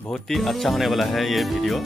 बहुत ही अच्छा होने वाला है ये वीडियो।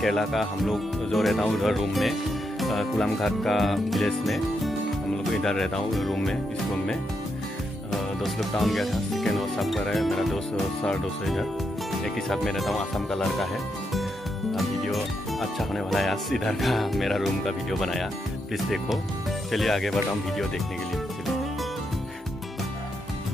केरला का हम लोग जो रहता हूँ उधर रूम में कुलाम घाट का विलेज में, हम लोग इधर रहता हूँ रूम में, इस रूम में। दोस्त लोग टाउन गया था चिकन और सब कर रहे हैं, मेरा दोस्त सर दोस्त इधर। एक ही साथ में रहता हूँ, आसाम का लड़का है। वीडियो अच्छा होने वाला है आज इधर का, मेरा रूम का वीडियो बनाया। प्लीज़ देखो। चलिए आगे बढ़ा हूँ वीडियो देखने के लिए।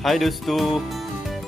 हाय दोस्तों,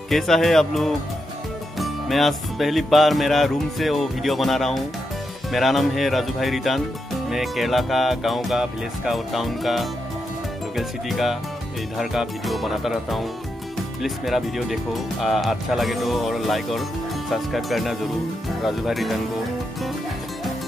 कैसा है आप लोग? मैं आज पहली बार मेरा रूम से वो वीडियो बना रहा हूँ। मेरा नाम है राजू भाई रिटान मैं केरला का गाँव का विलेज का और टाउन का लोकल सिटी का इधर का वीडियो बनाता रहता हूँ। प्लीज़ मेरा वीडियो देखो। आ, अच्छा लगे तो और लाइक और सब्सक्राइब करना ज़रूर राजू भाई रिटान को।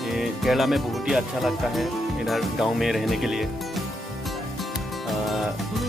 ये केरला में बहुत ही अच्छा लगता है इधर गाँव में रहने के लिए।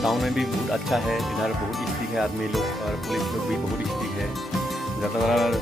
गाँव में भी बहुत अच्छा है। इधर बहुत स्ट्रिक है आदमी लोग और पुलिस लोग भी बहुत स्ट्रिक है। ज़्यादातर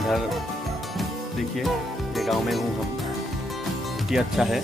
इधर देखिए ये गाँव में हूँ हम। बहुत अच्छा है।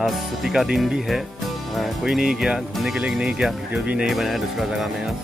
आज छुट्टी का दिन भी है। आ, कोई नहीं गया घूमने के लिए नहीं गया वीडियो भी नहीं बनाया दूसरा जगह में आज।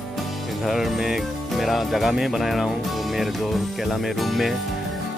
इधर में मेरा जगह में बना रहा हूँ तो मेरे जो केला में रूम में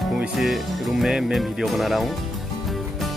हूँ इसी रूम में मैं वीडियो बना रहा हूँ।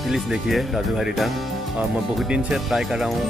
प्लीज़ देखिए राजू भाई रिटर्न और मैं बहुत दिन से ट्राई कर रहा हूँ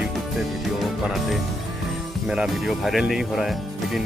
यूट्यूब से वीडियो बनाते। मेरा वीडियो वायरल नहीं हो रहा है लेकिन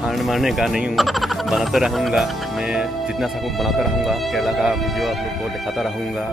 हार मारने का नहीं हूँ। बनाते रहूँगा। मैं जितना सकूँ बनाता रहूँगा केरला का वीडियो आप लोग को दिखाता रहूँगा।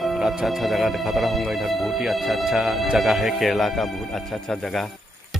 और अच्छा अच्छा जगह दिखाता रहूँगा। इधर बहुत ही अच्छा अच्छा जगह है। केरला का बहुत अच्छा अच्छा जगह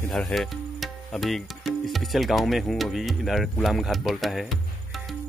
इधर है। अभी स्पेशल गाँव में हूँ। अभी इधर गुलाम घाट बोलता है।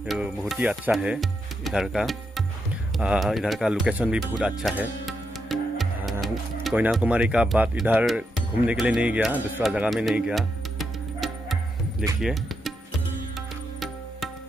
तो बहुत ही अच्छा है इधर का। आ, इधर का लोकेशन भी बहुत अच्छा है। कोयना कुमारी का बात इधर घूमने के लिए नहीं गया दूसरा जगह में नहीं गया। देखिए।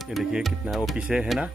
ये देखिए कितना वो पीछे है ना?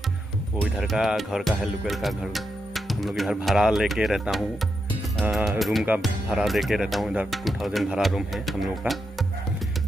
वो इधर का घर का है लोकल का घर। हम लोग इधर भाड़ा लेके रहता हूँ। रूम का भाड़ा दे के रहता हूँ। इधर टू थाउज़ेंड भाड़ा रूम है हम लोग का।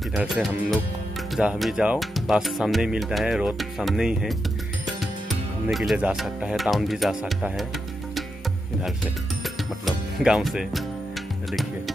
इधर से हम लोग जहाँ भी जाओ बस सामने ही मिलता है रोड सामने ही है। घूमने के लिए जा सकता है टाउन भी जा सकता है। इधर से मतलब गाँव से। देखिए,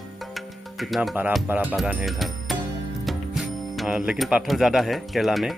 कितना बड़ा बड़ा बागान है इधर। लेकिन पत्थर ज़्यादा है केला में।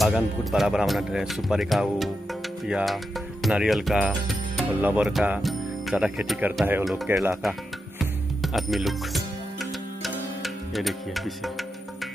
बागान बहुत बड़ा बड़ा बनाते हैं। सुपारी का वो या नारियल का और लबर का ज़्यादा खेती करता है वो लोग केरला का। आदमी लोग। ये देखिए पीछे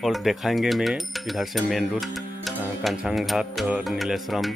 और दिखाएँगे मैं इधर से मेन रोड कंचन घाट और नीलेश्वरम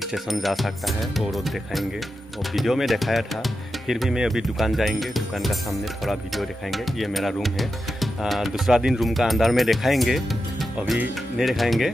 स्टेशन जा सकता है वो रोड दिखाएँगे। और वीडियो में दिखाया था फिर भी मैं अभी दुकान जाएँगे। दुकान का सामने थोड़ा वीडियो दिखाएँगे। ये मेरा रूम है। आ, दूसरा दिन रूम का अंदर में दिखाएँगे। अभी नहीं दिखाएँगे।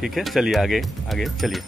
ठीक है, चलिए आगे आगे चलिए।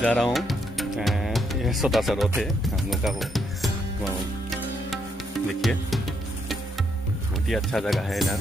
जा रहा हूँ। सोता सर होते हम लोग का वो, देखिए। बहुत ही अच्छा जगह है इधर।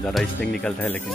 ज़्यादा स्टिंग निकलता है, लेकिन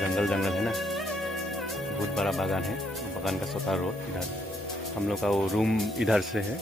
जंगल जंगल है ना। बहुत बड़ा बागान है। बागान का सोता रोड इधर। हम लोग का वो रूम इधर से है।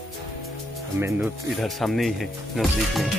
मेन रोड इधर सामने ही है। नज़दीक में।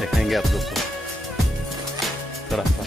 दिखाएँगे आप लोग को। थोड़ा सा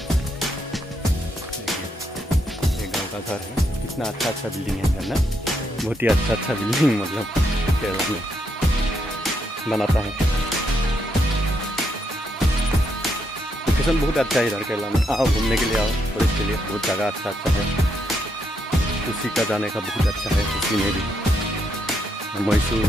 ये गाँव का घर है। कितना अच्छा अच्छा बिल्डिंग है घर ना। बहुत ही अच्छा अच्छा बिल्डिंग मतलब में बनाता है। लोकेशन बहुत अच्छा है इधर केरला में। आओ घूमने के लिए आओ। और इसके लिए बहुत जगह अच्छा अच्छा है। उसी का जाने का बहुत अच्छा है, उसी में भी। मैसूर,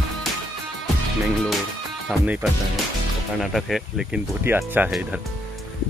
मैंगलोर, सामने ही पड़ता है। कर्नाटक है, लेकिन बहुत ही अच्छा है इधर।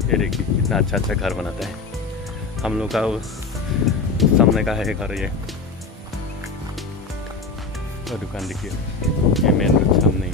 ये देखिए, कितना अच्छा अच्छा घर बनाता है। हम लोग का सामने का है घर ये। और दुकान देखिए, ये मेन रोड सामने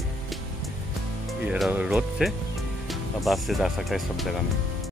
ये रोड से और बस से जा सकता है सब जगह में।